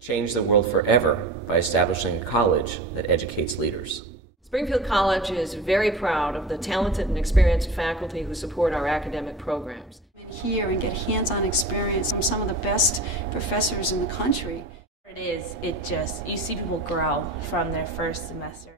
Change the world forever by establishing a college that educates leaders. Springfield College is very proud of the talented and experienced faculty who support our academic programs. Here and get hands-on experience from some of the best professors in the country. It is, it just, you see people grow from their first semester.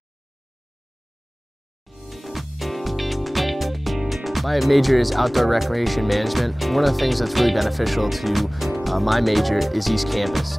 My major is outdoor recreation management. One of the things that's really beneficial to uh, my major is East Campus.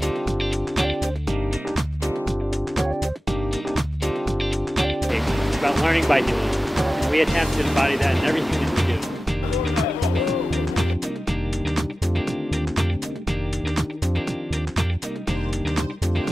It's about learning by doing. And we attempt to embody that in everything that we do.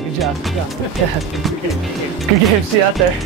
Good job. Yeah. Good game. See you out there.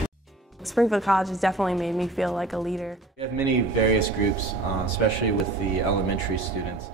Springfield College has definitely made me feel like a leader. We have many various groups, uh, especially with the elementary students.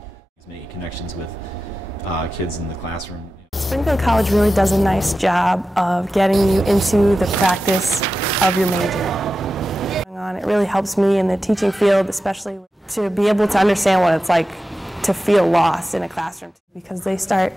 Making connections with uh, kids in the classroom. Springfield College really does a nice job of getting you into the practice of your major. It really helps me in the teaching field, especially to be able to understand what it's like to feel lost in a classroom because they start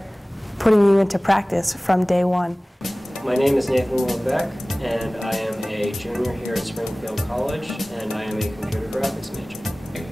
putting you into practice from day one. My name is Nathan Lebeck, and I am a junior here at Springfield College, and I am a computer graphics major.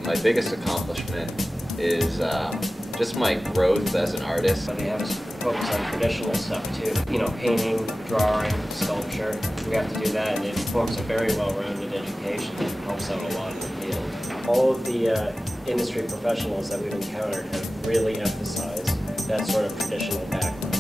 My biggest accomplishment is um, just my growth as an artist. They have us focus on traditional stuff too, you know, painting, drawing, sculpture. We have to do that, and it forms a very well-rounded education that helps out a lot in the field. All of the uh, industry professionals that we've encountered have really emphasized that sort of traditional background.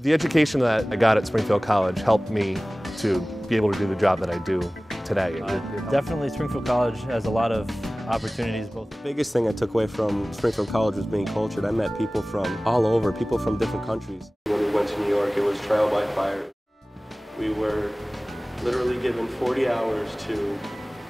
The education that I got at Springfield College helped me to be able to do the job that I do today. Uh, definitely Springfield College has a lot of opportunities. Both. The biggest thing I took away from Springfield College was being cultured. I met people from all over, people from different countries. When we went to New York, it was trial by fire. We were literally given 40 hours to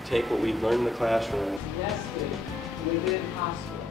take what we'd learned in the classroom. Nested within hospital.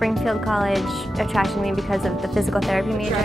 Springfield College attracted me because of the physical therapy major.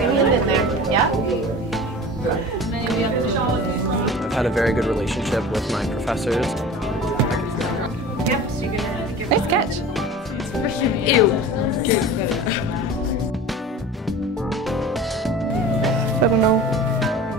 Yeah. I've had a very good relationship with my professors. Nice catch. Ew. I don't know.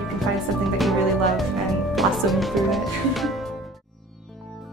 You can find something that you really love and blossom through it.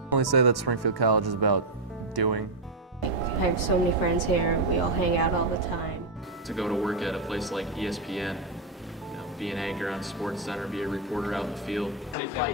I only say that Springfield College is about doing. I have so many friends here. We all hang out all the time. To go to work at a place like ESPN, you know, be an anchor on Sports Center, be a reporter out in the field. Tim Hall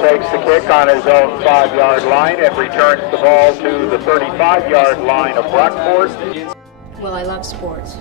takes the kick on his own five-yard line and returns the ball to the 35-yard line of Brockport. Well, I love sports.